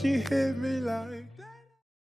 she hit me like that.